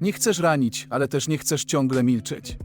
Nie chcesz ranić, ale też nie chcesz ciągle milczeć.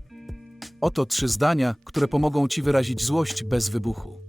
Oto trzy zdania, które pomogą ci wyrazić złość bez wybuchu.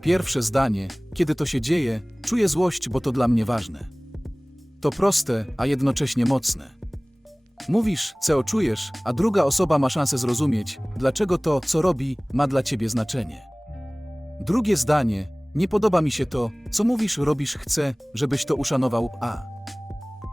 Pierwsze zdanie: kiedy to się dzieje, czuję złość, bo to dla mnie ważne. To proste, a jednocześnie mocne. Mówisz, co czujesz, a druga osoba ma szansę zrozumieć, dlaczego to, co robi, ma dla ciebie znaczenie. Drugie zdanie: nie podoba mi się to, co mówisz, robisz, chcę, żebyś to uszanował, a.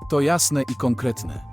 To jasne i konkretne.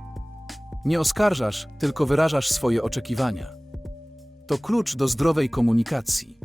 Nie oskarżasz, tylko wyrażasz swoje oczekiwania. To klucz do zdrowej komunikacji.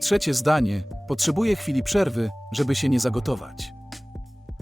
Trzecie zdanie: potrzebuję chwili przerwy, żeby się nie zagotować.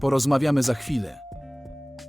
Porozmawiamy za chwilę.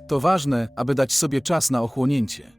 To ważne, aby dać sobie czas na ochłonięcie.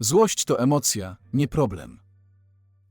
Złość to emocja, nie problem.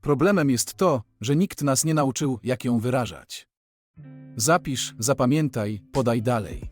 Problemem jest to, że nikt nas nie nauczył, jak ją wyrażać. Zapisz, zapamiętaj, podaj dalej.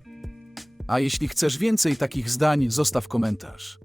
A jeśli chcesz więcej takich zdań, zostaw komentarz.